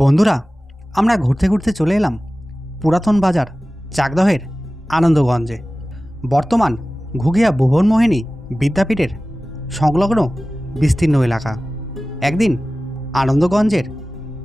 বন্ধুরা, আমরা ঘুরতে ঘুরতে চলে এলাম পুরাতন বাজার চাকদহের আনন্দগঞ্জে। বর্তমান ঘুগিয়া ভুবনমোহিনী বিদ্যাপীঠের সংলগ্ন বিস্তীর্ণ এলাকা। একদিন আনন্দগঞ্জের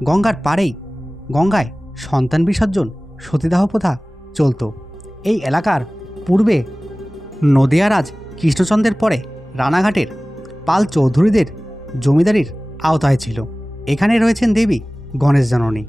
গঙ্গার পাড়েই গঙ্গায় সন্তান বিসর্জন সতীদাহ প্রথা চলত। এই এলাকার পূর্বে নদিয়ারাজ কৃষ্ণচন্দ্রের পরে রানাঘাটের পাল চৌধুরীদের জমিদারির আওতায় ছিল। এখানে রয়েছেন দেবী গণেশ জননী।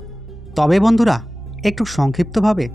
তবে বন্ধুরা, একটু সংক্ষিপ্তভাবে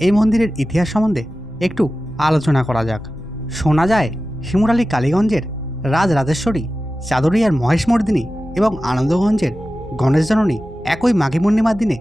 এই মন্দিরের ইতিহাস সম্বন্ধে একটু আলোচনা করা যাক। শোনা যায়, শিমুরালী কালীগঞ্জের রাজ রাজেশ্বরী চাদরিয়ার মহেশমর্দিনী এবং আনন্দগঞ্জের গণেশ জননী একই মাঘী পূর্ণিমার দিনে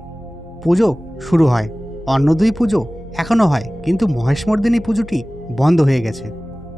পুজো শুরু হয়। অন্য দুই পুজো এখনও হয়, কিন্তু মহেশমর্দিনী পুজোটি বন্ধ হয়ে গেছে।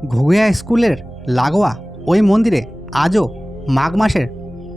ঘুগিয়া স্কুলের লাগোয়া ওই মন্দিরে আজও মাঘ মাসের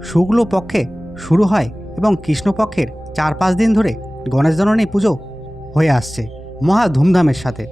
শুক্ল পক্ষে শুরু হয় এবং কৃষ্ণপক্ষের চার পাঁচ দিন ধরে গণেশ জননী পুজো হয়ে আসছে মহা ধুমধামের সাথে।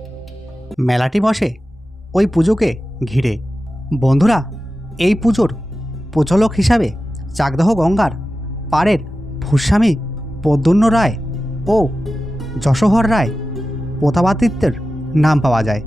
মেলাটি বসে ওই পুজোকে ঘিরে। বন্ধুরা, এই পুজোর প্রচলক হিসাবে চাকদহ গঙ্গার পাড়ের ভূস্বামী পদ্মন্য রায় ও যশোহর রায় প্রতাপাদিত্যের নাম পাওয়া যায়।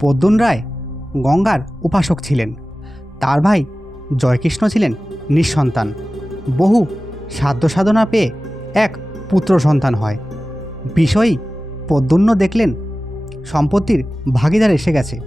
পদ্মন রায় গঙ্গার উপাসক ছিলেন। তার ভাই জয়কৃষ্ণ ছিলেন নিঃসন্তান। বহু সাধ্য সাধনা পেয়ে এক পুত্র সন্তান হয়। বিষয়ী পদ্মন্য দেখলেন, সম্পত্তির ভাগিদার এসে গেছে।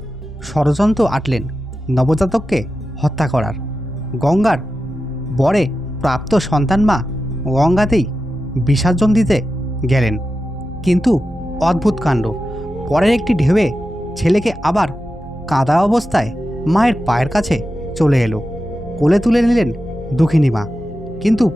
ষড়যন্ত্র আটলেন, নবজাতককে হত্যা করার। গঙ্গার বরে প্রাপ্ত সন্তান মা গঙ্গাতেই বিসর্জন দিতে গেলেন। কিন্তু অদ্ভুত কাণ্ড। পরের একটি ঢেউয়ে ছেলেকে আবার কাদা অবস্থায় মায়ের পায়ের কাছে চলে এলো। কোলে তুলে নিলেন দুঃখিনী মা। কিন্তু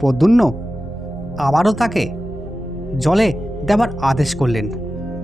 পদ্মন্য আবারও তাকে জলে দেবার আদেশ করলেন।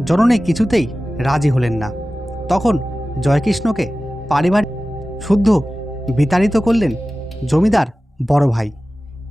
জননী কিছুতেই রাজি হলেন না। তখন জয়কৃষ্ণকে পারিবারিক শুদ্ধ বিতাড়িত করলেন জমিদার বড় ভাই।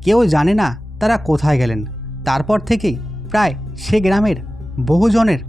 কেউ জানে না তারা কোথায় গেলেন। তারপর থেকেই প্রায় সে গ্রামের বহুজনের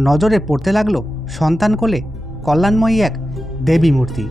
নজরে পড়তে লাগল সন্তান কোলে কল্যাণময়ী এক দেবী মূর্তি।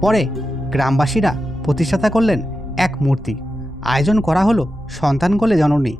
পরে গ্রামবাসীরা প্রতিষ্ঠাতা করলেন এক মূর্তি। আয়োজন করা হলো সন্তান কোলে জননী,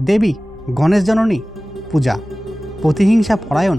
দেবী গণেশ জননী, পূজা, প্রতিহিংসা পরায়ণ।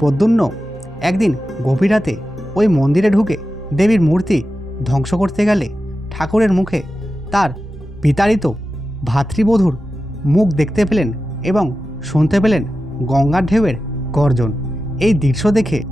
পদ্মন্য একদিন গভীর রাতে ওই মন্দিরে ঢুকে দেবীর মূর্তি ধ্বংস করতে গেলে ঠাকুরের মুখে তার বিতাড়িত ভাতৃবধূর মুখ দেখতে পেলেন এবং শুনতে পেলেন গঙ্গার ঢেউয়ের গর্জন। এই দৃশ্য দেখে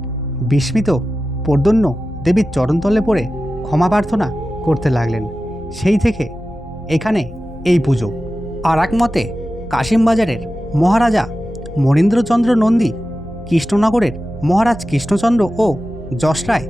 বিস্মিত পর্দন্য দেবীর চরণতলে পড়ে ক্ষমা প্রার্থনা করতে লাগলেন। সেই থেকে এখানে এই পুজো। আর এক মতে, কাশিমবাজারের মহারাজা মনীন্দ্রচন্দ্র নন্দী, কৃষ্ণনগরের মহারাজ কৃষ্ণচন্দ্র ও যশরায়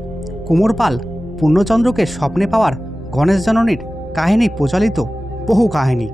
কুমোরপাল পূর্ণচন্দ্রকে স্বপ্নে পাওয়ার গণেশ জননীর কাহিনী প্রচলিত বহু কাহিনী,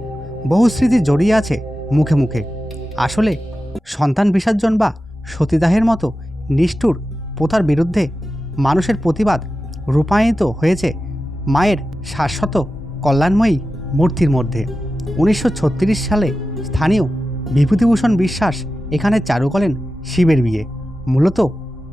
বহু স্মৃতি জড়িয়ে আছে মুখে মুখে। আসলে সন্তান বিসর্জন বা সতীদাহের মতো নিষ্ঠুর প্রথার বিরুদ্ধে মানুষের প্রতিবাদ রূপায়িত হয়েছে মায়ের শাশ্বত কল্যাণময়ী মূর্তির মধ্যে। উনিশশো ছত্রিশ সালে স্থানীয় বিভূতিভূষণ বিশ্বাস এখানে চারু করেন শিবের বিয়ে। মূলত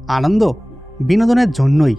আনন্দ বিনোদনের জন্যই।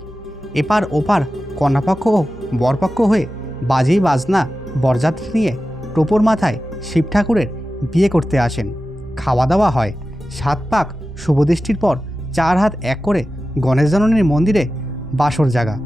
এপার ওপার কন্যাপক্ষ ও বরপক্ষ হয়ে বাজেই বাজনা, বরযাত্রী নিয়ে টোপর মাথায় শিব ঠাকুরের বিয়ে করতে আসেন। খাওয়া দাওয়া হয়। সাত পাক শুভদৃষ্টির পর চার হাত এক করে গণেশ জননীর মন্দিরে বাসর জাগা।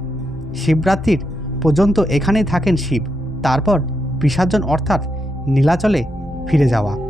শিবরাত্রির পর্যন্ত এখানেই থাকেন শিব। তারপর বিসর্জন অর্থাৎ নীলাচলে ফিরে যাওয়া।